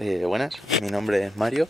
Eh, buenas, mi nombre es Mario.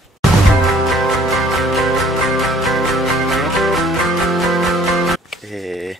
Eh,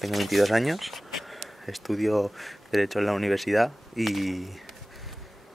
tengo 22 años, estudio Derecho en la universidad y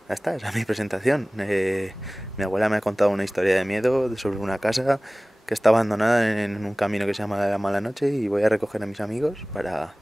ya está, esa es mi presentación. Eh, mi abuela me ha contado una historia de miedo sobre una casa que está abandonada en un camino que se llama La Mala Noche y voy a recoger a mis amigos para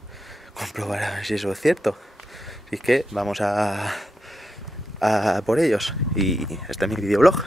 comprobar a ver si eso es cierto. Así que vamos a, a por ellos y este es mi videoblog.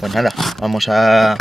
Pues nada, vamos a,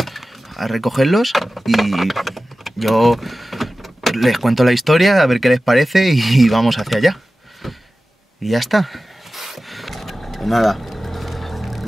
a recogerlos y yo les cuento la historia, a ver qué les parece y vamos hacia allá. Y ya está. Pues nada,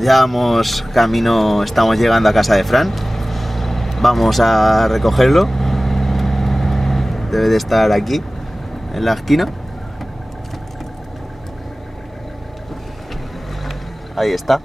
ya vamos camino, estamos llegando a casa de Fran. Vamos a recogerlo. Debe de estar aquí, en la esquina. Ahí está.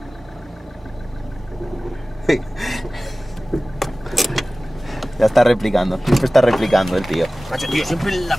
Ya está replicando, siempre está replicando el tío. Macho, tío, siempre en la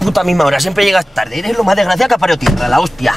puta misma hora, siempre llegas tarde. Eres lo más desgraciado que ha tierra, la hostia.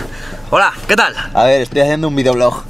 Hola, ¿qué tal? A ver, estoy haciendo un videoblog.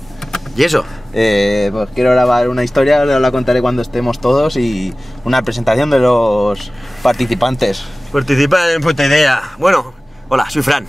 ¿Y eso? Eh, pues quiero grabar una historia, la contaré cuando estemos todos y una presentación de los participantes. Participa en puta idea. Bueno, hola, soy Fran.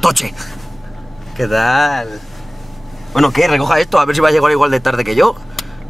Toche. ¿Qué tal? Bueno, ¿qué? Recoja esto, a ver si vas a llegar igual de tarde que yo.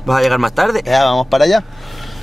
¿Vas a llegar más tarde? Ya, vamos para allá.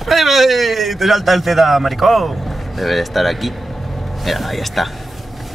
¡Ay, ay! ¡Te salta el ceda, maricón! Debe de estar aquí. Mira, ahí está.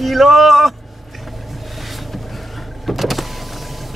¡Hilo!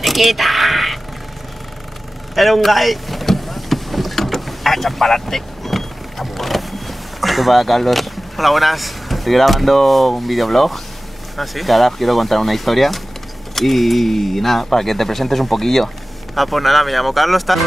¡Te quita! Era un gay. Echa para adelante. ¿Qué para Carlos? Hola, buenas. Estoy grabando un videoblog ¿Ah, sí? que ahora os quiero contar una historia. Y nada, para que te presentes un poquillo. Ah, pues nada, me llamo Carlos. tal.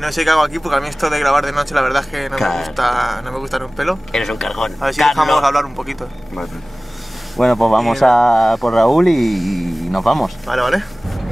Y no sé qué hago aquí porque a mí esto de grabar de noche la verdad es que no Claro. me gusta no me gusta ni un pelo. Eres un cargón. A ver si Carlos. dejamos hablar un poquito. Bueno, pues vamos a por Raúl y nos vamos. Vale, vale.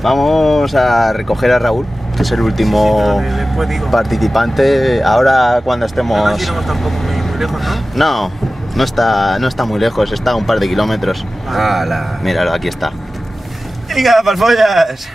Vamos a recoger a Raúl, que es el último Sí, participante. Ahora cuando estemos... no poco muy, muy lejos, ¿no? No, no está, no está muy lejos, está a un par de kilómetros. ¡Hala! Míralo, aquí está. ¡Venga, palfollas!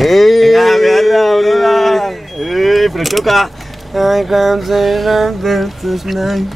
¿Qué? ¡Venga, me agarra, bruda! ¡Eh, pero choca! I can't say something tonight.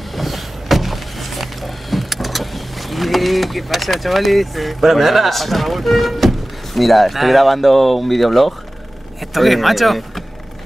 ¿Qué pasa, chavales? Bueno, me Raúl. Mira, estoy grabando un videoblog ¿Esto qué, Eh, macho?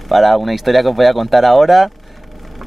para una historia que os voy a contar ahora.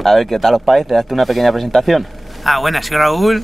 A ver qué tal os parece, darte una pequeña presentación. Ah, buenas, soy Raúl.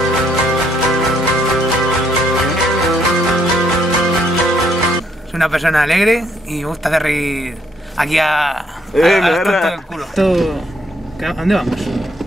Una persona alegre y me gusta hacer reír aquí a, a, Eh, a del culo. Esto- ¿A dónde vamos?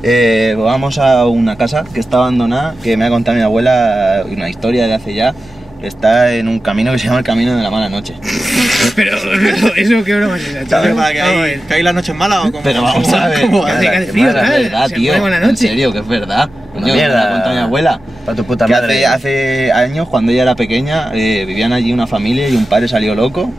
Eh, vamos a una casa que está abandonada, que me ha contado mi abuela una historia de hace ya. Está en un camino que se llama el Camino de la Mala Noche. Pero, pero eso qué broma es esa, ¿Sabes chaval? para que ver. que ahí la noche es mala o cómo? Pero vamos ¿Cómo- a ver. cómo hace- que frío, es verdad, se tío. pone buena En noche. serio, que es verdad. Coño, me mierda. contado mi abuela. Para tu puta Que madre. hace, hace años, cuando ella era pequeña, eh, vivían allí una familia y un padre salió loco,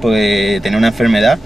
pues tenía una enfermedad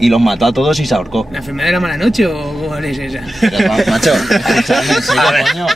y los mató a todos y se ahorcó. ¿La enfermedad de la mala noche o cuál es esa? Pero, ma- macho, escuchadme, en serio, coño.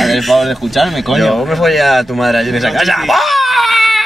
Haz el favor de escucharme, coño. Yo me fui a tu madre allí en esa casa. Sí.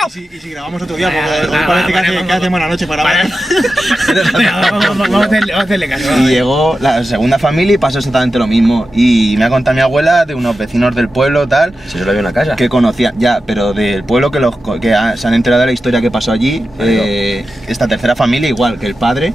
¿Y si, y si grabamos otro día? Porque hoy parece que vale, hace, vamos, que hace mala noche para. Venga, vamos, vamos, vamos a hacerle, vamos a hacerle caso. Y llegó la segunda familia y pasó exactamente lo mismo. Y me ha contado mi abuela de unos vecinos del pueblo, tal, Si solo había una casa. que conocían, ya, pero del pueblo que, los, co- que ha- se han enterado de la historia que pasó allí. eh, esta tercera familia, igual que el padre,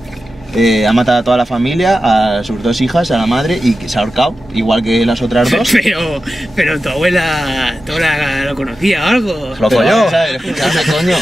eh, ha matado a toda la familia, a sus dos hijas, a la madre, y que se ha ahorcado, igual que las otras dos. Pero, pero tu abuela, tu abuela lo conocía o algo. Lo folló. escuchadme, coño.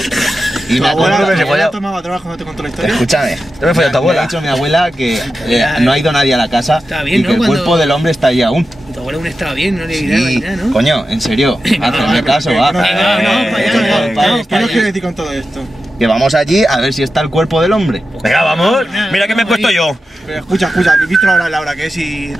Y Tu me ha abuela, abuela folló. tomaba trabajo cuando te contó la historia. Escúchame. Yo me fui a tu Me abuela. ha dicho mi abuela que eh, no ha ido nadie a la casa Está bien, y que ¿no? el Cuando- cuerpo del hombre está ahí aún. Tu abuela aún estaba bien, no le Sí, nada, ¿no? coño, en serio, hazme caso, va. no- Venga, vamos para allá, Eh, vamos, vamos ¿Qué para nos allá. quieres Que vamos allí a ver si está el cuerpo del hombre. Venga, vamos. Mira que me he puesto yo. Pero escucha, escucha, ¿has visto la hora, la hora que es y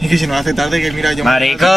Y que si nos hace tarde, que mira, yo. ¡Maricón!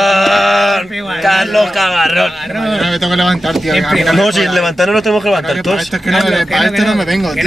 ¡Carlos Cagarrón! Mañana me tengo que levantar, tío. No, si levantarnos nos tenemos que levantar que para todos. esto es que no, para esto no no. me vengo, tío.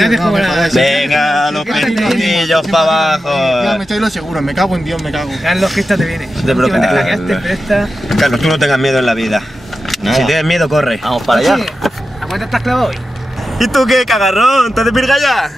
Venga, los Siempre para Tío, me abajo. echáis los seguros, me cago en Dios, me cago. Carlos, que esta te viene. te preocupes. Carlos, tú no tengas miedo en la vida. Si tienes miedo, corre. Vamos para allá. ¿A cuánto estás clavado hoy? ¿Y tú qué, cagarrón? ¿Te has de pirga ya?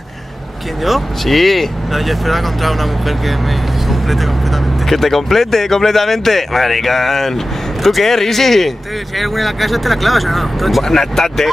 ¿Quién yo? Sí. No, yo espero encontrar una mujer que me complete completamente. Que te complete completamente. Maricón. ¿Tú qué, Risi? Si hay alguna en la casa, ¿te la clavas o no? Buenas tardes.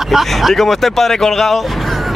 Y como está el padre colgado,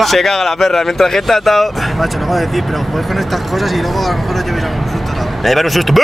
se caga la perra. Mientras que está atado. Ay, macho, no voy a decir, pero juegues con estas cosas y luego a lo mejor os llevéis a un susto. Me llevar un susto.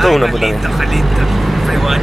Todo una puta Jalito, jalito. Pero igual.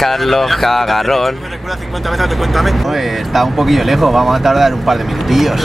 Carlos Cagarrón. Me recuerda 50 veces de cuéntame. Pues está un poquillo lejos, vamos a tardar un par de minutillos.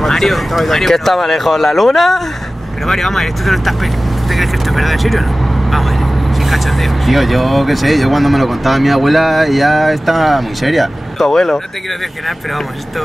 Mario, estaba. ¿Qué está más lejos, la luna? Pero Mario, vamos a ver, esto te lo estás pensando. ¿Te crees que esto es verdad, en serio o no? Vamos a ver, sin cachondeo. Tío, yo qué sé, yo cuando me lo contaba mi abuela, ella está muy seria. Tu abuelo. No te quiero decepcionar, pero vamos, esto,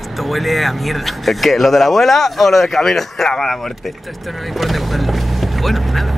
esto huele a mierda. ¿El qué? ¿Lo de la abuela o lo del camino de la mala muerte? Esto, esto no por dónde cogerlo. Pero bueno, nada.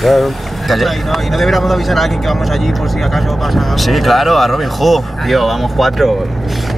Y no, y no deberíamos avisar a alguien que vamos allí por si acaso pasa algo. Sí, claro, a Robin Hood. Tío, vamos cuatro,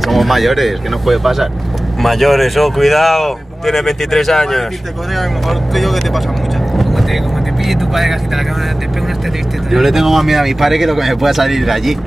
somos mayores, ¿qué nos puede pasar? Mayores, oh, cuidado. Tienes 23 Para años. a lo mejor creo que te pasan muchas. Como te, como te pille tu padre que agita la cámara, te pega una este triste. Yo le tengo más miedo a mi padre que lo que me pueda salir de allí.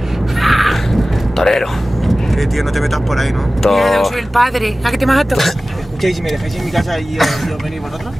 Torero. Que tío, no te metas por ahí, ¿no? To- soy el padre, ¿a qué te mato? Escucháis, si me dejáis en mi casa y os, y venís vosotros.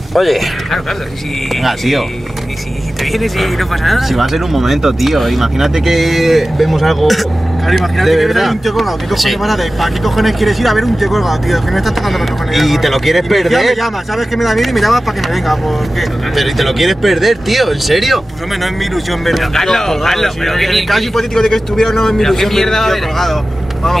Oye, Claro, claro, y si, Venga, tío. Y, y si te vienes y no pasa nada. Si va a ser un momento, tío, imagínate que vemos algo... Claro, imagínate ¿De que ahí un tío colgado. ¿Qué cojones Sí. vas a hacer? ¿Para qué cojones quieres ir a ver un tío colgado, tío? Que me estás tocando los cojones. Y te lo quieres Y perder. me llamas, sabes que me da miedo y me llamas para que me venga. ¿Por qué? Pero ¿y te lo quieres perder, tío? ¿En serio? Pues hombre, no es mi ilusión ver un tío Carlos, colgado. Carlos, Si pero en el caso hipotético de que estuviera, no es mi Pero qué ilusión ver mierda va a un tío haber. colgado. Vamos,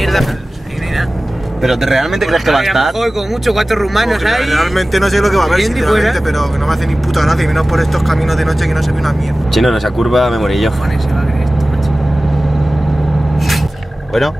Mierda, no hay nada. ¿Pero te realmente crees que va a estar? mejor con mucho cuatro rumanos ahí. Realmente no sé lo que va a haber, sinceramente, fuera. pero que no me hace ni puta gracia. Y menos por estos caminos de noche que no se ve una mierda. chino, en esa curva me morí yo. macho? Bueno,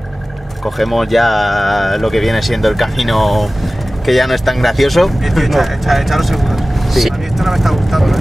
cogemos ya lo que viene siendo el camino que ya no es tan gracioso. Eh, tío, echa- echa- Echaros seguros. Sí. A mí esto no me está gustando, ¿eh?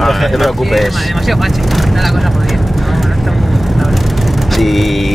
Ah, no te preocupes. Sí, demasiado panche. Está la cosa podrida. No, no está muy. Si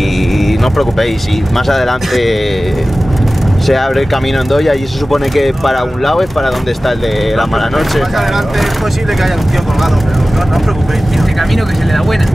no os preocupéis, si más adelante se abre el camino en dos y allí se supone que para un lado es para donde está el de la mala noche. Más adelante es posible que haya un tío colgado, pero no, no os preocupéis, tío. Este camino que se le da buena.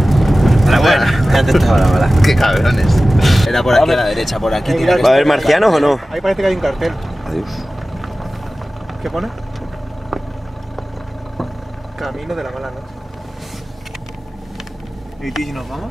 La buena. Ya te estaba la mala. Qué cabrones. Era por aquí a la derecha, por aquí. Tiene mira, que ¿Va a haber marcianos o no? Ahí parece que hay un cartel. Adiós. ¿Qué pone? Camino de la mala noche. ¿Y nos vamos?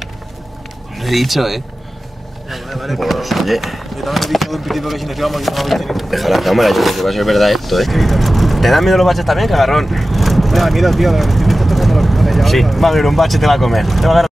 Lo he dicho, eh. Vale, vale, Pues, pero oye, yo también he dicho en principio que si nos íbamos yo no habéis tenido. deja la cámara, yo creo que va a ser verdad esto, eh. ¿Te dan miedo los baches también, cagarrón? Me da miedo, tío, pero me estoy tocando los cojones ya. Sí, va a haber un bache, te va a comer. Te va a agarrar.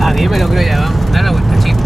A mí me lo creo ya, vamos. Dale la vuelta, chico.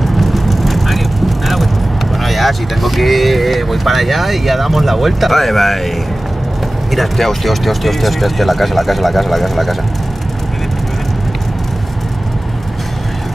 Mario, dale la vuelta. Bueno, ya, si tengo que. Voy para allá y ya damos la vuelta. Bye, bye. Mira, hostia, hostia, hostia, hostia, hostia, hostia, hostia, la casa, la casa, la casa, la casa, la casa.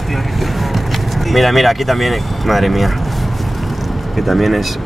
Tío, que no- Mira, mira, aquí también, eh. madre mía. Que también es.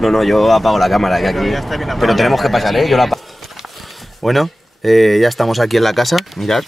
No, no, yo apago la cámara que aquí. Pero tenemos que pasar, ¿eh? Yo la apago. Bueno, eh, ya estamos aquí en la casa, mirad.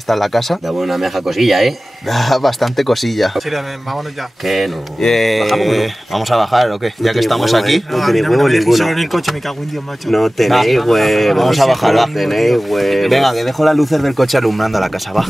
Esta es la casa. Da buena meja cosilla, ¿eh? Da bastante cosilla. En vámonos ya. Que no. Eh, vamos a bajar o qué, ya que estamos huevo, aquí. ¿eh? No tenéis no me huevo ninguno. solo en el coche, me cago en Dios, macho. No tenéis Va, huevos. vamos a bajar, va. No tenéis huevos. Venga, que dejo las luces del coche alumbrando la casa, va.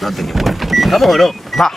No tenéis huevos. ¿Vamos o no? Va.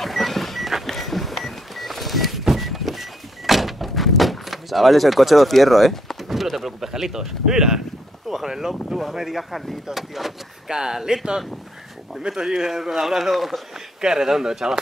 Chavales, el coche lo cierro, ¿eh? Tú no te preocupes, Carlitos. Mira, tú bajas el lobo. Tú, no me digas Carlitos, tío. Carlitos. Te meto allí con el abrazo. Qué redondo, chaval.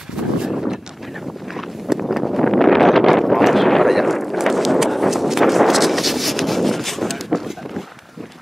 Vamos, para allá.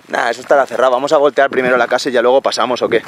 Nada, eso estará cerrado. Vamos a voltear primero la casa y ya luego pasamos, ¿o qué?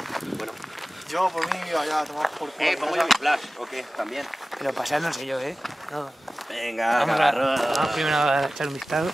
Yo, por mí, allá a tomar por culo. Eh, pongo yo mi flash, ¿o qué? También. Pero pasar no sé yo, ¿eh? No. Venga, Vamos, a, vamos primero a echar un vistazo.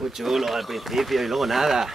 Muy chulo al principio y luego nada.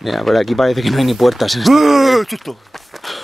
Mira, por aquí parece que no hay ni puertas. en ¡Eh, esta- chusto!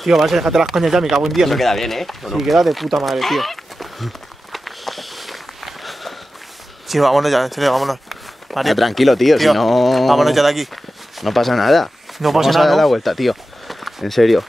Tío, vas a dejarte las coñas ya, me cago en Dios. Eso queda bien, ¿eh? ¿O no? Sí, queda de puta madre, tío. Sí, vámonos ya, en serio, vámonos. Ah, tranquilo, tío, tío, si no. Vámonos ya de aquí. No pasa nada. No pasa Vamos nada, a dar ¿no? la vuelta, tío. En serio.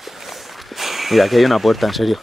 Mira, aquí hay una puerta, en serio.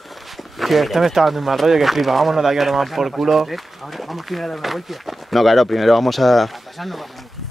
Tío, este me está dando un mal rollo que flipa. Vámonos de aquí a tomar por culo. Ahora vamos primero a dar una vuelta. No, claro, primero vamos a.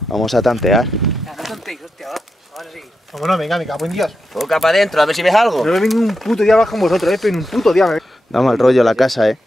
Vamos a tantear. Ya, No tontéis, hostia, va. Ahora sí. Vámonos, venga, me cago en Dios. Boca para adentro, a ver si ves algo. No me vengo un puto día más con vosotros, eh, pero en un puto día me Da mal rollo la casa, eh.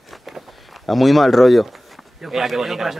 Da muy mal rollo. Yo Mira qué bonita.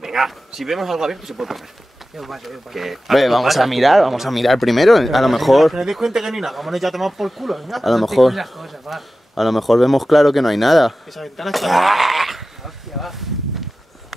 Venga, si vemos algo abierto se puede pasar. Yo paso, yo paso. Que... Ve, vamos a mirar, vamos a mirar primero. A lo mejor. ¿No dais cuenta que ni nada? Vámonos ya a tomar por culo, venga. A lo mejor. va. A lo mejor vemos claro que no hay nada. Esa ventana está.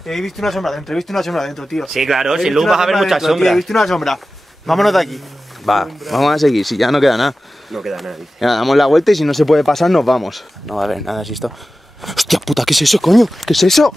He visto una sombra dentro, he visto una sombra dentro, tío. Sí, claro, sin luz vas a ver sombra muchas tío, He sombras. visto una sombra. Vámonos de aquí. Va, vamos a seguir, si ya no queda nada. No queda nada, dice. Ya, damos la vuelta y si no se puede pasar, nos vamos. No va a haber nada, si esto. ¡Hostia puta! ¿Qué es eso, coño? ¿Qué es eso?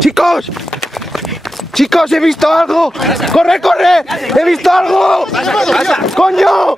¡Chicos! ¡Chicos, he visto algo! ¡Corre, corre! ¡He visto algo! ¡Coño!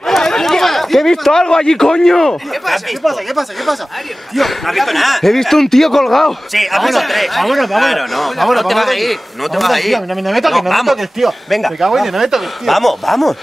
¡Que he visto algo allí, coño! ¿Qué pasa? ¿Qué pasa? ¿Qué pasa? ¿Qué pasa? Tío, No has visto nada. He visto un tío colgado. Sí, has visto tres. vámonos, vámonos. Claro, no. Vámonos, no te vas a ir. No te vas a ir. tío, No, me- toques, no, me toques, tío. Venga. Me cago en no me toques, tío. Vamos, vamos.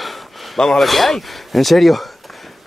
Vamos a ver qué hay. En serio,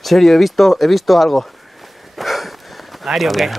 en serio, he visto, he visto algo. Mario, ¿qué?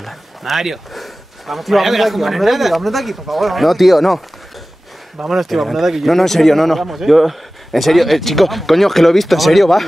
Mario. Vamos Tío, vámonos de aquí, por favor. No, tío, no. Vámonos, tío, vámonos de aquí. No, no, en serio, no, no. Vamos, ¿eh? Yo, en serio, eh, chicos, coño, que lo he visto, en serio, va.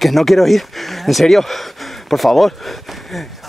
Que no quiero ir. En serio, por favor.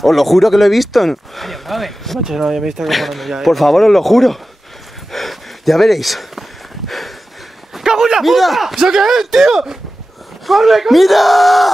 Os lo juro que lo he visto. Eh. Por favor, os lo juro. Ya veréis. ¡Cago en la ¡Mira! ¿Eso qué es, tío? ¡Corre, corre! ¡Mira!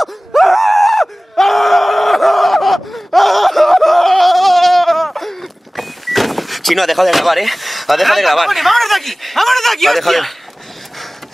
Chino, dejado de grabar, ¿eh? Has dejado de grabar. ¡Cojones, vámonos de aquí! ¡Vámonos de aquí, Has dejado de... hostia!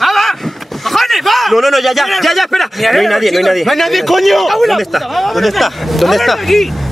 ¡Va, va! ¡Cojones, va! No, no, no, ya, ya, ya, ya, espera. Mira, No hay nadie, no hay nadie. ¡No hay nadie, coño! ¿Dónde está? ¿Dónde está? ¿Dónde está?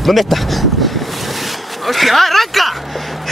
¿Dónde está? ¡Hostia, va, arranca!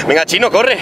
Venga, Chino, corre.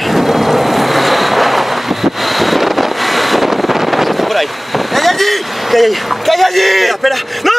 Está por ahí. ¿Qué hay allí? ¿Qué hay allí? ¿Qué hay allí? Espera, espera. ¡No!